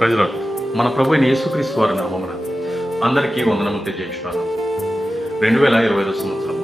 ప్రజలు మన ప్రభు అయిన యేసుక్రీస్తు వారి నామమున అందరికీ వందనము తెలియజేస్తున్నాను. రెండు వేల ఇరవై ఐదు సంవత్సరం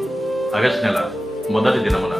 ఆగస్టు నెల మొదటి దినమున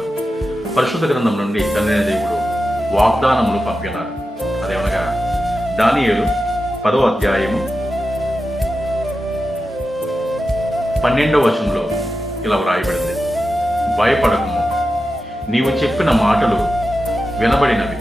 పరిశుద్ధ గ్రంథం నుండి తండ్రి దేవుడు వాగ్దానములు పంపినారు. అదేమనగా దానియేలు పదో అధ్యాయము పన్నెండవ వచనంలో ఇలా వ్రాయబడింది. భయపడకము. నీవు చెప్పిన మాటలు వినబడినవి.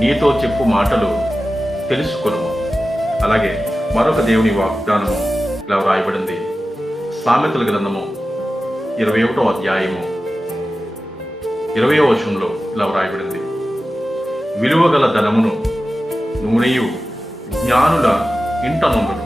నీతో చెప్పు మాటలు తెలుసుకొనుము. అలాగే మరొక దేవుని వాగ్దానము ఇలా వ్రాయబడింది. సామెతల గ్రంథము ఇరవై ఒకటో అధ్యాయము ఇరవయో వచనంలో ఇలా వ్రాయబడింది. విలువగల ధనమును నూనెయు జ్ఞానుల ఇంటనుండును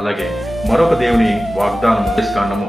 అలాగే మరొక దేవుని వాగ్దానము కాండము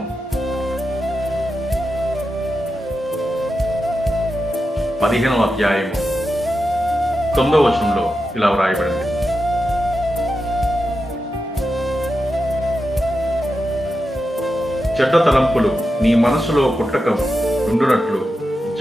పదిహేనవ అధ్యాయము తొమ్మిదవ వచనంలో ఇలా వ్రాయబడింది. చెడ్డ తలంపులు నీ మనసులో పుట్టకం ఉండునట్లు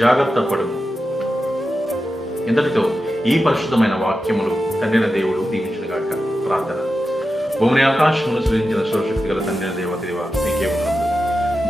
జాగ్రత్త పడుము. ఇంతటితో ఈ పరిశుద్ధమైన వాక్యములు తండ్రిన దేవుడు దీవించునుగాక ప్రార్థన. భూమిని ఆకాశమును సృజించిన శివశక్తి గల తండ్రిన దేవత దేవ నీకే ఉన్నప్పుడు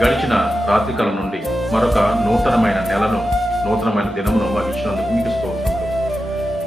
గడిచిన రాత్రికాలం నుండి మరొక నూతనమైన నెలను నూతనమైన దినమును వహించినందుకు మీకు స్తోత్రం.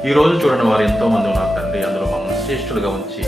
ఈ రోజు చూడని వారు ఎంతోమంది ఉన్నారు తండ్రి. అందులో మమ్మల్ని శ్రేష్ఠులుగా ఉంచి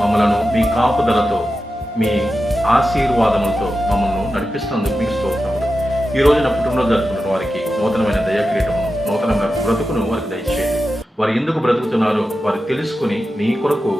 మమ్మలను మీ కాపుదలతో మీ ఆశీర్వాదములతో మమ్మల్ని నడిపిస్తున్నందుకు మీకు స్తోత్రములు. ఈ రోజున పుట్టినరోజు జరుపుకున్న వారికి నూతనమైన దయాకిరీటమును నూతనమైన బ్రతుకును వారికి దయచేయండి. వారు ఎందుకు బ్రతుకుతున్నారో వారు తెలుసుకుని మీ కొరకు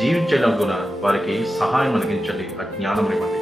జీవించేలాగున వారికి సహాయం అనిగించండి ఆ జ్ఞానం ఇవ్వండి.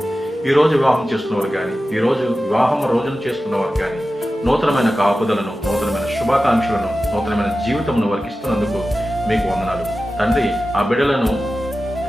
ఈ రోజు వివాహం చేసుకున్నవారు కానీ ఈ రోజు వివాహం రోజున చేసుకున్నవారు కానీ నూతనమైన కాపుదలను నూతనమైన శుభాకాంక్షలను నూతనమైన జీవితమును వర్కిస్తున్నందుకు మీకు వందనాలు. తండ్రి ఆ బిడ్డలను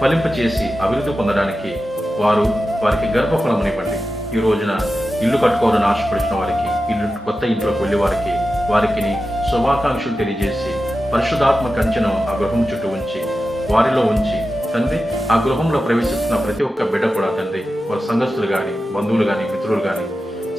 ఫలింపచేసి అభివృద్ధి పొందడానికి వారు వారికి గర్భఫలమునివ్వండి ఈ రోజున ఇల్లు కట్టుకోవాలని ఆశపడిచిన వారికి ఇల్లు కొత్త ఇంట్లోకి వెళ్ళే వారికి వారికి శుభాకాంక్షలు తెలియజేసి పరిశుధాత్మ కంచెను ఆ గృహం చుట్టూ ఉంచి వారిలో ఉంచి తండ్రి ఆ గృహంలో ప్రవేశిస్తున్న ప్రతి ఒక్క బిడ్డ కూడా తండ్రి వారి సంఘస్థులు కానీ బంధువులు కానీ మిత్రులు కానీ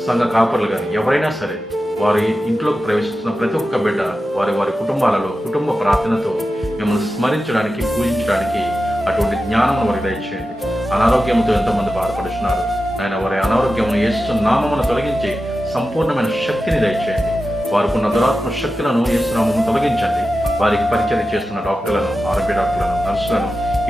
సంఘ కాపర్లు కానీ ఎవరైనా సరే వారి ఇంట్లోకి ప్రవేశిస్తున్న ప్రతి ఒక్క బిడ్డ వారి వారి కుటుంబాలలో కుటుంబ ప్రార్థనతో మిమ్మల్ని స్మరించడానికి పూజించడానికి అటువంటి జ్ఞానం వారికి దయచేయండి. అనారోగ్యంతో ఎంతోమంది బాధపడుతున్నారు ఆయన వారి అనారోగ్యమును యేసు నామమును తొలగించి సంపూర్ణమైన శక్తిని దయచేయండి. వారికి ఉన్న దురాత్మ శక్తులను యేసునామము తొలగించండి. వారికి పరిచయం చేస్తున్న డాక్టర్లను ఆరోగ్య డాక్టర్లను నర్సులను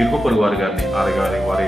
ఇరుకు పొరుగు వారి గారిని వారి వారి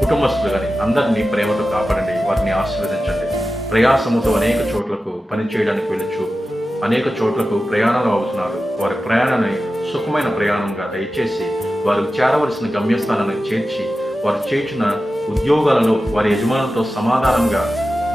కుటుంబస్తులు కానీ అందరినీ ప్రేమతో కాపాడండి వారిని ఆశీర్వదించండి. ప్రయాసముతో అనేక చోట్లకు పని చేయడానికి వెళ్ళచ్చు. అనేక చోట్లకు ప్రయాణాలు అవుతున్నారు. వారి ప్రయాణాన్ని సుఖమైన ప్రయాణంగా దయచేసి వారు చేరవలసిన గమ్యస్థానానికి చేర్చి వారు చేర్చిన ఉద్యోగాలలో వారి యజమానులతో సమాధానంగా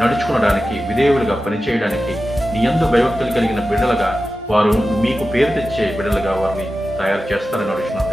నడుచుకునడానికి విధేయులుగా పనిచేయడానికి నీ ఎందు భయభక్తులు కలిగిన బిడ్డలుగా వారు మీకు పేరు తెచ్చే బిడ్డలుగా వారిని తయారు చేస్తారని నడుచున్నాం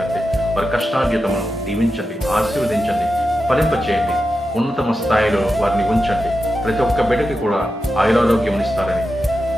వారి కష్టార్జితమును దీవించండి ఆశీర్వదించండి. ఫలింపచేయండి ఉన్నతమ స్థాయిలో వారిని ఉంచండి. ప్రతి ఒక్క బిడ్డకి కూడా ఆయురారోగ్యం ఇస్తారని.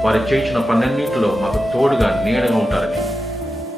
వారు చేయించిన పన్నెండింటిలో మాకు తోడుగా నీడగా ఉంటారని.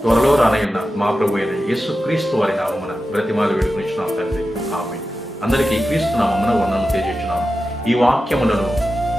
త్వరలో రానయ్యన్న మా ప్రభు అయిన యేసు క్రీస్తు వారి నామమున బ్రతిమాలు వేడుకునిచ్చున్నాం తండ్రి. ఆమె అందరికీ క్రీస్తు నామమున వందనం తెలియజేస్తున్నాం. ఈ వాక్యములను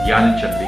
ధ్యానించండి.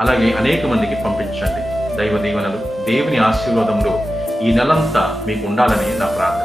అలాగే అనేక మందికి పంపించండి. దైవ దీవెనలు దేవుని ఆశీర్వాదంలో ఈ నెలంతా మీకు ఉండాలని నా ప్రార్థన.